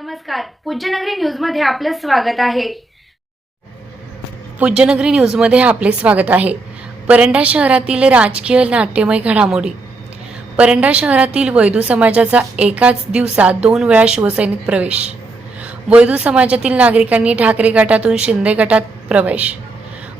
नमस्कार. पूज्यनगरी न्यूजमध्ये आपलं स्वागत आहे. पूज्यनगरी न्यूजमध्ये आपले स्वागत आहे. परंडा शहरातील राजकीय नाट्यमय घडामोडी. परंडा शहरातील वैदू समाजाचा एकाच दिवसात दोन वेळा शिवसैनिक प्रवेश. वैदू समाजातील नागरिकांनी ठाकरे गटातून शिंदे गटात प्रवेश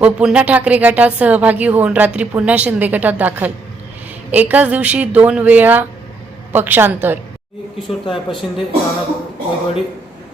व पुन्हा ठाकरे गटात सहभागी होऊन रात्री पुन्हा शिंदे गटात दाखल. एकाच दिवशी दोन वेळा पक्षांतर. किशोर तायप्पा शिंदे वैदवाडी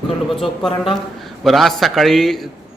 खंडोबा चौक परांडा. बरं आज सकाळी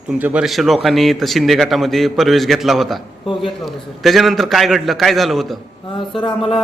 तुमच्या बरेचशा लोकांनी तर शिंदे गटामध्ये प्रवेश घेतला होता. हो घेतला होता सर. त्याच्यानंतर काय घडलं? काय झालं होतं? अं, सर आम्हाला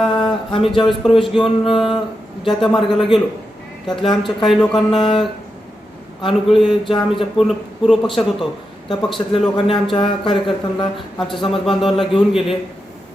आम्ही ज्यावेळेस प्रवेश घेऊन अं, ज्या त्या मार्गाला गेलो त्यातल्या आमच्या काही लोकांना अनुकूल ज्या आम्ही ज्या पूर्ण पूर्व पक्षात होतो त्या पक्षातल्या लोकांनी आमच्या कार्यकर्त्यांना आमच्या समाज बांधवांना घेऊन गेले.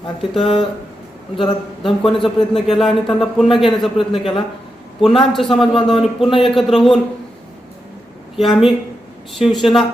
आणि तिथं जरा धमकवण्याचा प्रयत्न केला आणि त्यांना पुन्हा घेण्याचा प्रयत्न केला. पुन्हा आमच्या समाज बांधवांनी पुन्हा एकत्र होऊन की आम्ही शिवसेना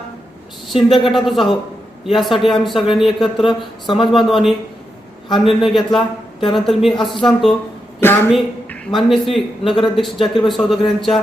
शिंदे गटातच आहोत. यासाठी आम्ही सगळ्यांनी एकत्र समाज बांधवांनी हा निर्णय घेतला. त्यानंतर मी असं सांगतो की आम्ही मान्य श्री नगराध्यक्ष जाकीरबाई सौदागर यांच्या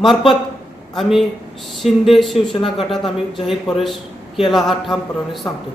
मार्फत आम्ही शिंदे शिवसेना गटात आम्ही जाहीर प्रवेश केला हा ठामपणाने सांगतो.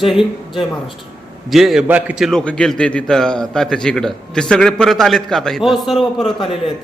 जय हिंद जय महाराष्ट्र. जे बाकीचे लोक गेलते तिथं तात्याच्या इकडं ते सगळे परत आलेत का आता हो सर्व परत आलेले आहेत.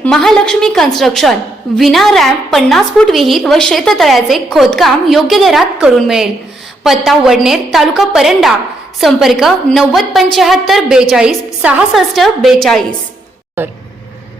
महालक्ष्मी कन्स्ट्रक्शन विना रॅम्प पन्नास फूट विहीर व शेततळ्याचे खोदकाम योग्य दरात करून मिळेल. पत्ता वडनेर तालुका परंडा संपर्क नव्वद पंच्याहत्तर बेचाळीस सहासष्ट बेचाळीस.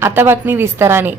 आता बातमी विस्ताराने.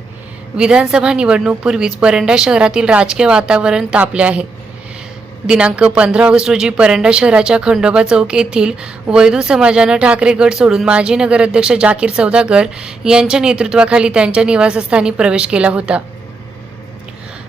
विधानसभा निवडणूकपूर्वीच परंडा शहरातील राजकीय वातावरण तापले आहे. दिनांक पंधरा ऑगस्ट रोजी परंडा शहराच्या खंडोबा चौक येथील वैदू समाजानं ठाकरे गट सोडून माजी नगराध्यक्ष जाकीर सौदागर यांच्या नेतृत्वाखाली त्यांच्या निवासस्थानी प्रवेश केला होता.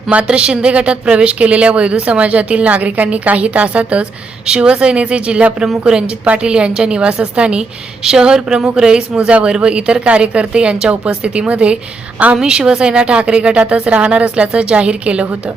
मात्र शिंदे गटात प्रवेश केलेल्या वैदू समाजातील नागरिकांनी काही तासातच शिवसेनेचे जिल्हाप्रमुख रणजित पाटील यांच्या निवासस्थानी शहर प्रमुख रईस मुजावर व इतर कार्यकर्ते यांच्या उपस्थितीमध्ये आम्ही शिवसेना ठाकरे गटातच राहणार असल्याचं जाहीर केलं होतं.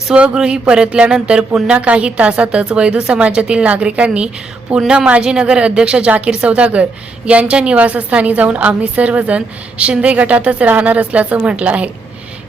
स्वगृही परतल्यानंतर पुन्हा काही तासातच वैदू समाजातील नागरिकांनी पुन्हा माजी नगर अध्यक्ष जाकीर सौदागर यांच्या निवासस्थानी जाऊन आम्ही सर्वजण शिंदे गटातच राहणार असल्याचं म्हटलं आहे.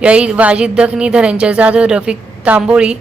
यावेळी वाजिद दखनी धनंजय जाधव रफिक तांबोळी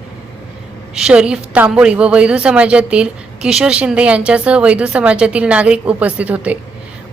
शरीफ तांबोळी व वैदू समाजातील किशोर शिंदे यांच्यासह वैदू समाजातील नागरिक उपस्थित होते.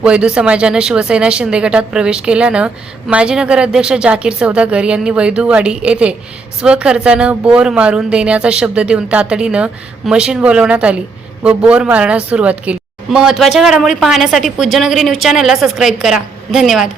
वैदू समाजानं शिवसेना शिंदे गटात प्रवेश केल्यानं माजी नगराध्यक्ष जाकीर सौदागर यांनी वैदूवाडी येथे स्वखर्चानं बोर मारून देण्याचा शब्द देऊन तातडीनं मशीन बोलवण्यात आली व बोर मारण्यास सुरुवात केली. महत्त्वाच्या घडामोडी पाहण्यासाठी पूज्यनगरी न्यूज चॅनलला सबस्क्राईब करा. धन्यवाद.